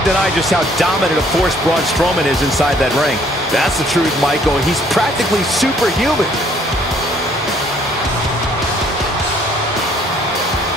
Can't deny just how dominant a force Braun Strowman is inside that ring. That's the truth, Michael. He's practically superhuman.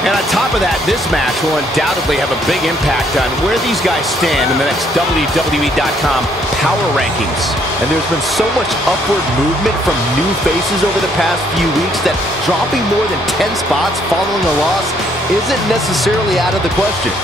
And on top of that, this match will undoubtedly have a big impact on where these guys stand in the next WWE.com power rankings. And there's been so much upward movement from new faces over the past few weeks that dropping more than 10 spots following a loss isn't necessarily out of the question.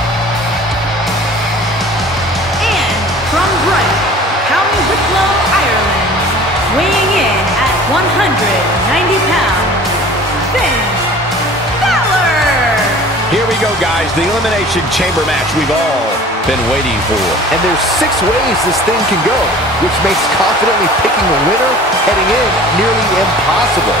We've all been waiting for. And there's six ways this thing can go, which makes confidently picking a winner heading in nearly impossible.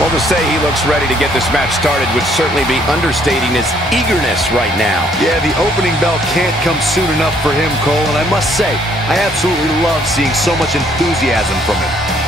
Well, to say he looks ready to get this match started would certainly be understating his eagerness right now. Yeah, the opening bell can't come soon enough for him, Cole, and I must say, I absolutely love seeing so much enthusiasm from him.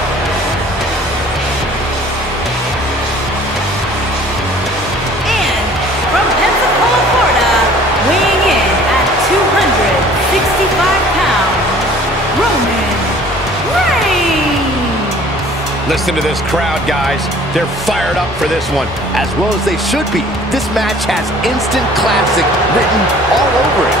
Guys. They're fired up for this one. As well as they should be. This match has instant classic written all over it.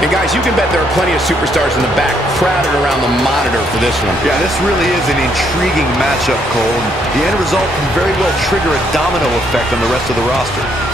And guys, you can bet there are plenty of superstars in the back crowded around the monitor for this one. Yeah, this really is an intriguing matchup, Cole. And the end result can very well trigger a domino effect on the rest of the roster.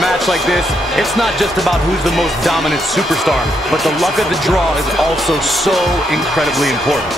Match like this, it's not just about who's the most dominant superstar, but the luck of the draw is also so incredibly important.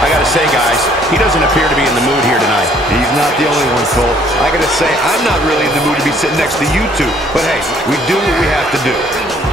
I gotta say, guys, he doesn't appear to be in the mood here tonight. He's not the only one, Cole. I gotta say, I'm not really in the mood to be sitting next to you two. But hey, we do what we have to do.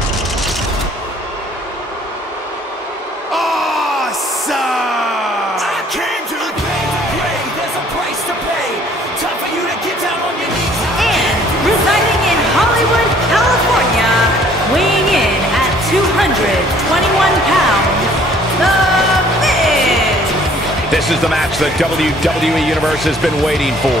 Has been waiting for.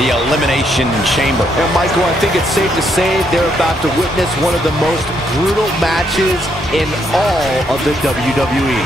The Elimination Chamber. And Michael, I think it's safe to say they're about to witness one of the most brutal matches in all of the. WWE.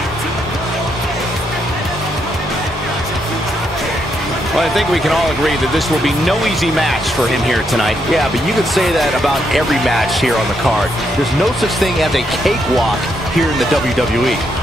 Well, I think we can all agree that this will be no easy match for him here tonight. Yeah, but you can say that about every match here on the card. There's no such thing as a cakewalk here in the. WWE.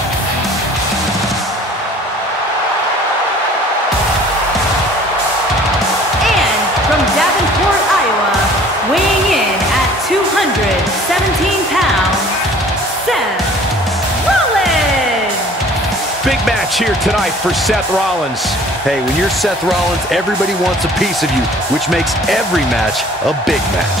Here tonight for Seth Rollins. Hey, when you're Seth Rollins, everybody wants a piece of you, which makes every match a big match.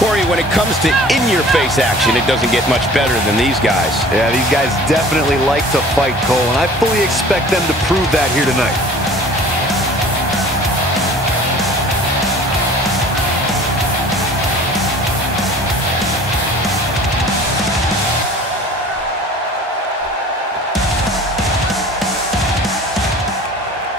Corey, when it comes to in-your-face action, it doesn't get much better than these guys. Yeah, these guys definitely like to fight, Cole, and I fully expect them to prove that here tonight.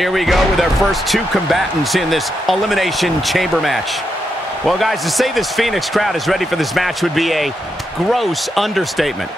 Here we go with our first two combatants in this Elimination Chamber match. Well, guys, to say this Phoenix crowd is ready for this match would be a gross understatement.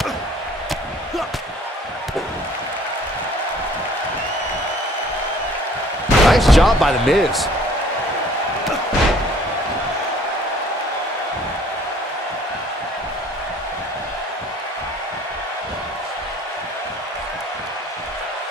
Nice job by The Miz.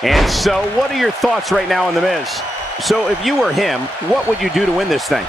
And so, what are your thoughts right now on The Miz? So, if you were him, what would you do to win this thing?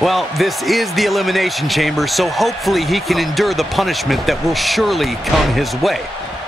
Well, this is the Elimination Chamber, so hopefully he can endure the punishment that will surely come his way.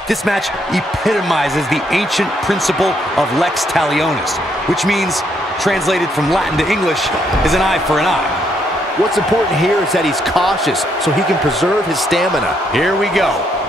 This match epitomizes the ancient principle of lex talionis, which means, translated from Latin to English, is an eye for an eye. What's important here is that he's cautious so he can preserve his stamina. Here we go.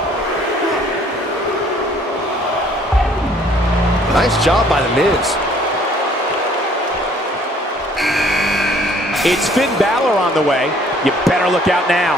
Nice job by The Miz. It's Finn Balor on the way. You better look out now.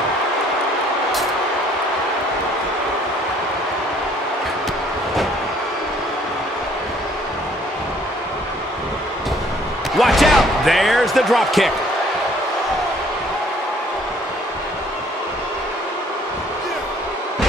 Watch out. There's the drop kick.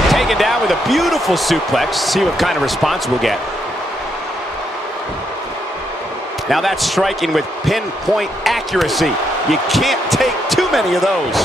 Taken down with a beautiful suplex. See what kind of response we'll get. Now that's striking with pinpoint accuracy. You can't take too many of those.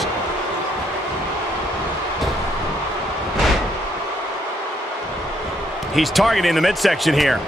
He's targeting the midsection here.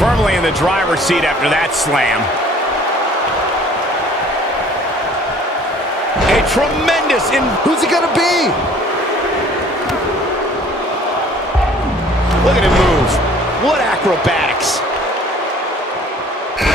Firmly in the driver's seat after that slam. A tremendous in... Who's it gonna be? Look at him move. What acrobatics.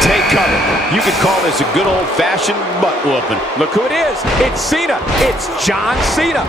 Take cover. You could call this a good old-fashioned butt whooping. Look who it is. It's Cena. It's John Cena.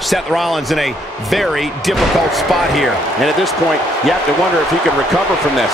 Seth Rollins in a very difficult spot here. And at this point, you have to wonder if he can recover from this.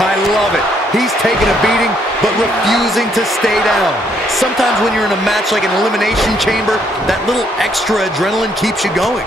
I love it. He's taking a beating, but refusing to stay down. Sometimes when you're in a match like an elimination chamber, that little extra adrenaline keeps you going.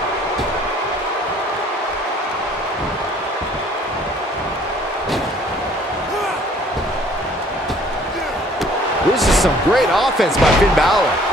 This is some great offense by Finn Balor.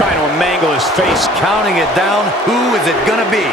Trying to mangle his face. Counting it down, who is it gonna be?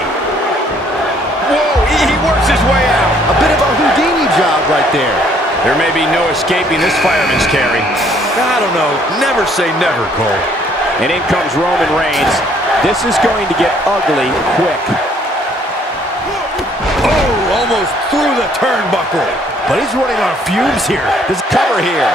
Whoa, he, he works his way out. A bit of a Houdini job right there. There may be no escaping this fireman's carry. I don't know. Never say never, Cole. And in comes Roman Reigns. This is going to get ugly quick. Oh, almost through the turnbuckle. But he's running on fumes here. There's cover here.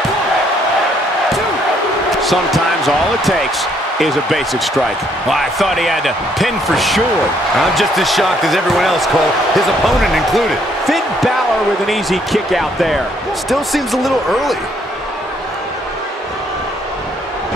Sometimes all it takes is a basic strike. Well, I thought he had to pin for sure. I'm just as shocked as everyone else, Cole. His opponent included. Finn Balor with an easy kick out there. Still seems a little early.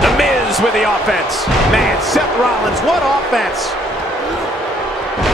The Miz with the offense. Man, Seth Rollins, what offense.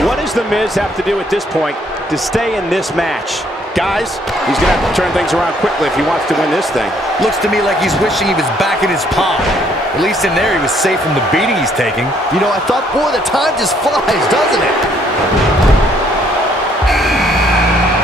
What does The Miz have to do at this point to stay in this match? Guys, he's going to have to turn things around quickly if he wants to win this thing. Looks to me like he's wishing he was back in his palm. At least in there, he was safe from the beating he's taking. You know, I thought, boy, the time just flies, doesn't it?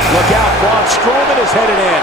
Look out, Braun Strowman is headed in.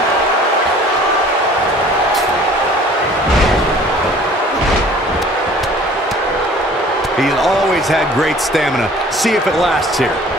He's always had great stamina. See if it lasts here.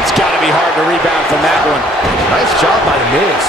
It's got to be hard to rebound from that one. Nice job by The Miz.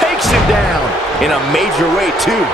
Takes him down in a major way, too.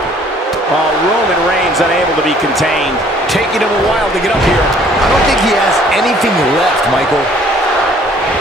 Oh, Roman Reigns unable to be contained. Taking him a while to get up here. I don't think he has anything left, Michael.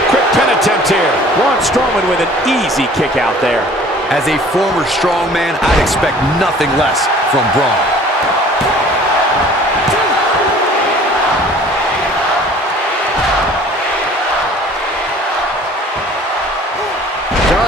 Quick pin attempt here. Braun Strowman with an easy kick out there. As a former strongman, I'd expect nothing less from Braun.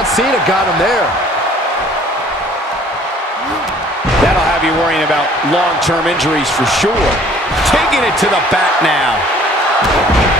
John Cena got him there. That'll have you worrying about long-term injuries for sure. Taking it to the back now.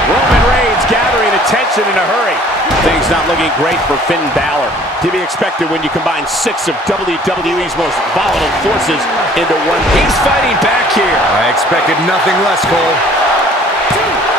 Roman Reigns gathering attention in a hurry. Things not looking great for Finn Balor. To be expected when you combine six of WWE's most volatile forces into one. He's fighting back here. I expected nothing less, Cole.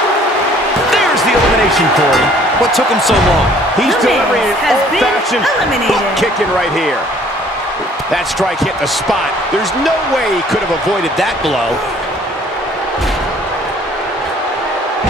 Elimination, Corey. What took him so long? He's The delivering an old-fashioned kicking right here. That strike hit the spot. There's no way he could have avoided that blow.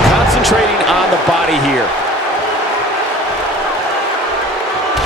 Concentrating on the body here.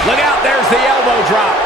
Look out, there's the elbow drop.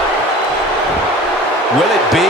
Will it be?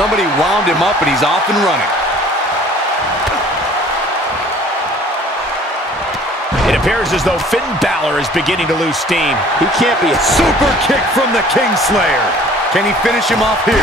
Somebody wound him up and he's off and running. It appears as though Finn Balor is beginning to lose steam. He can't be a Super kick from the Kingslayer. Can he finish him off here?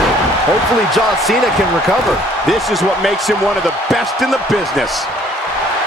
Hopefully John Cena can recover. This is what makes him one of the best in the business.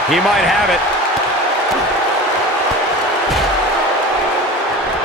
He might have it.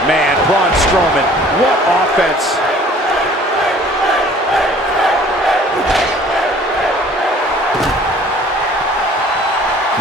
Man, Braun Strowman, what offense.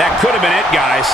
That could have been it, guys.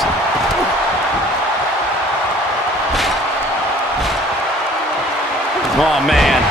Oh, man.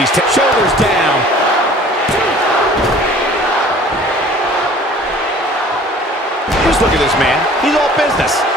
He's shoulders down. Just look at this man. He's all business.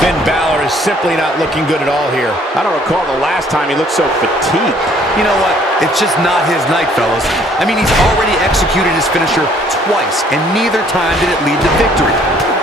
Finn Balor is simply not looking good at all here. I don't recall the last time he looked so fatigued. You know what? It's just not his night, fellas. I mean, he's already executed his finisher twice, and neither time did it lead to victory.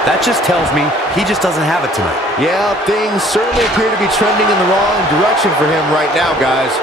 That just tells me he just doesn't have it tonight. Yeah, things certainly appear to be trending in the wrong direction for him right now, guys.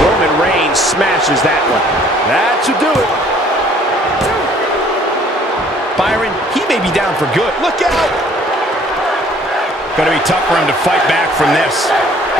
Roman Reigns smashes that one. That should do it. Byron, he may be down for good. Look out! Going to be tough for him to fight back from this.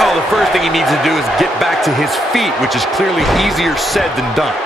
Oh, the first thing he needs to do is get back to his feet, which is clearly easier said than done.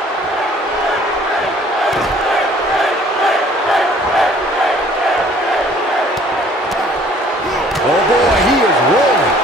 Oh boy, he is rolling.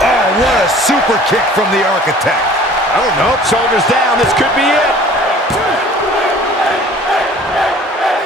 Oh, what a super kick from the Architect. I don't know. Shoulders down. This could be it.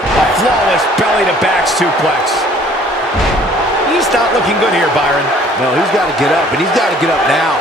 A flawless belly-to-back suplex. He's not looking good here, Byron. No, he's got to get up, and he's got to get up now.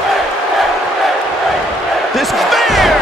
This spear!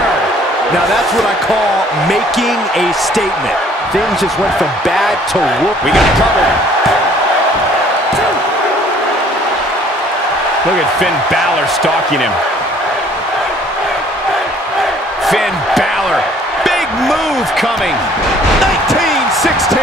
Now that's what I call making a statement. Things just went from bad to whoop. We got covered. Look at Finn Balor stalking him. Coming. 1916.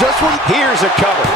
Just when Here's a cover.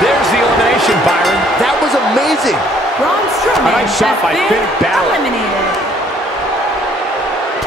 There's the elimination, Byron. that was amazing. Braun Strowman nice shot has by been Finn Balor. eliminated.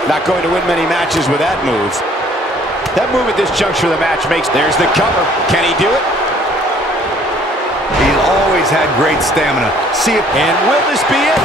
Not going to win many matches with that move. That move at this juncture of the match makes... There's the cover. Can he do it? He's always had great stamina. See if And will this be it?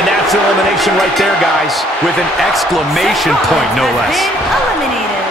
And that's elimination right there, guys. with an exclamation Seth point, no less. been eliminated.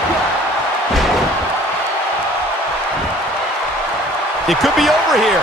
It could be over here.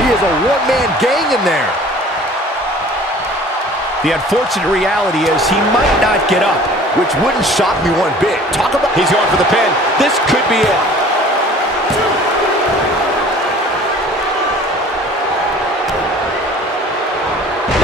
He is a one-man gang in there. The unfortunate reality is he might not get up. Which wouldn't shock me one bit. Talk about He's going for the pin. This could be it.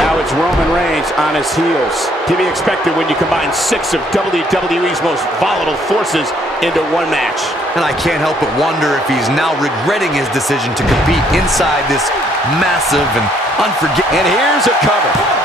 Now it's Roman Reigns on his heels. To be expected when you combine six of WWE's most volatile forces into one match. And I can't help but wonder if he's now regretting his decision to compete inside this massive and unforgettable. And here's a cover.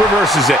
Reverses it.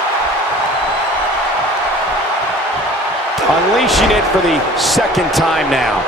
Unleashing it for the second time now.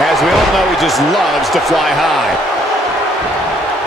As we all know, he just loves to fly high.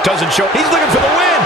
Doesn't show. He's looking for the win.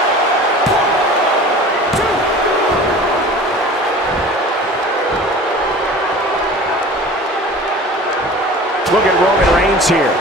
Look at Roman Reigns here.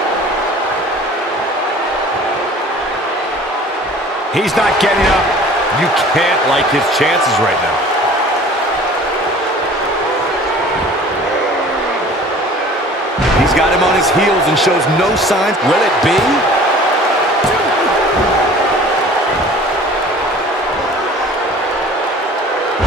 He's not getting up. You can't like his chances right now. He's got him on his heels and shows no signs. Will it be?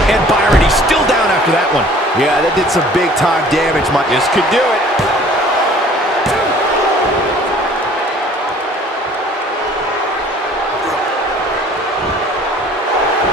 And Byron, he's still down after that one. Yeah, that did some big-time damage, Mike. This could do it.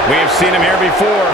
We have seen him here before.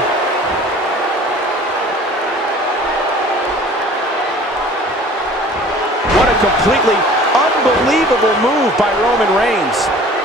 What a completely unbelievable move by Roman Reigns.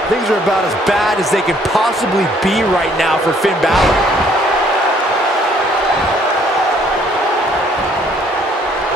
Things are about as bad as they can possibly be right now for Finn Balor.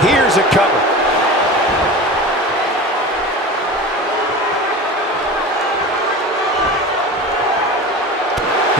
Here's a cover.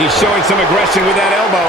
He's showing some aggression with that elbow.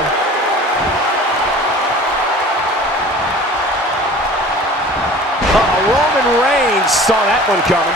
Uh, Roman Reigns saw that one coming.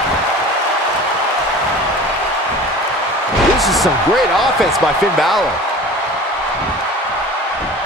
This is some great offense by Finn Balor.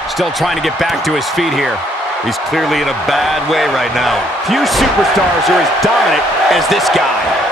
Still trying to get back to his feet here. He's clearly in a bad way right now. Few superstars are as dominant as this guy.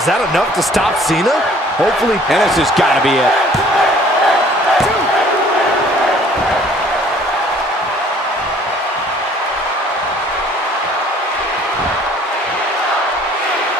Is that enough to stop Cena? Hopefully. And this has got to be it.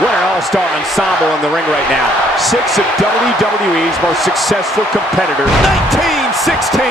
What an all-star ensemble in the ring right now. Six of WWE's most successful competitors. 1916.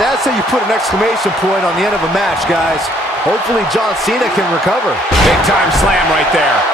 That's how you put an exclamation point on the end of a match, guys. Hopefully John Cena can recover. Big time slam right there.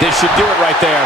This should do it right there.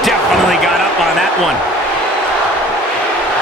Definitely got up on that one.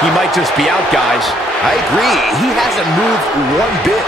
He might just be out, guys. I agree. He hasn't moved one bit.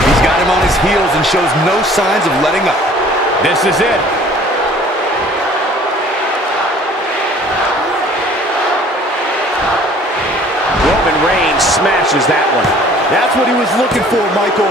He's got him on his heels and shows no signs of letting up. This is it. Roman Reigns smashes that one. That's what he was looking for, Michael.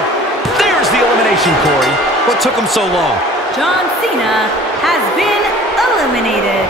There's the elimination, Corey. What took him so long? John Cena has been eliminated.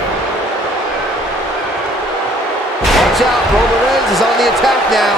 Watch out. Roman Reigns is on the attack now.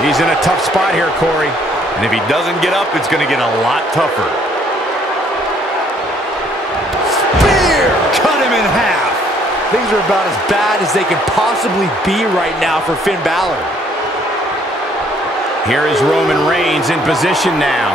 He's in a tough spot here, Corey. And if he doesn't get up, it's going to get a lot tougher. Things are about as bad as they can possibly be right now for Finn Balor. Here is Roman Reigns in position now.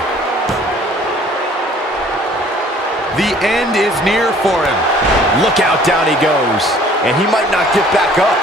The end is near for him. Look out, down he goes. And he might not get back up.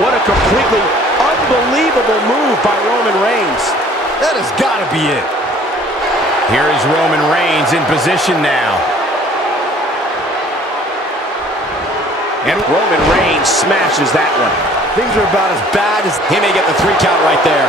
What a completely unbelievable move by Roman Reigns. That has got to be it. Here is Roman Reigns in position now. And Roman Reigns smashes that one. Things are about as bad as... He may get the three count right there.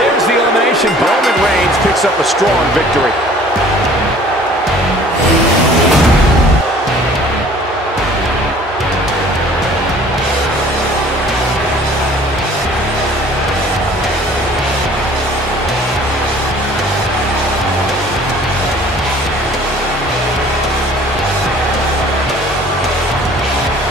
There's the elimination. Roman Reigns picks up a strong victory.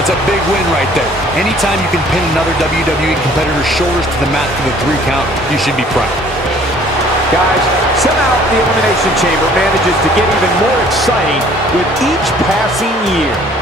That's a big win right there. Anytime you can pin another WWE competitor's shoulders to the mat for the three count, you should be proud. Guys, somehow the Elimination Chamber manages to get even more exciting with each passing year.